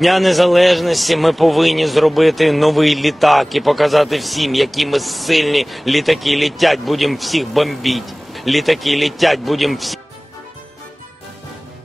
Дня незалежності ми повинні зробити новий літак і показати всім, які ми сильні. Літаки літять, будемо всіх бомбіть. Літаки літять, будемо всі.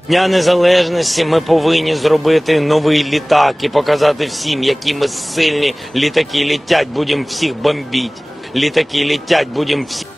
Дня незалежності ми повинні зробити новий літак і показати всім, які ми сильні. Літаки літять, будемо всіх бомбіть. Літаки літять, будемо всіх.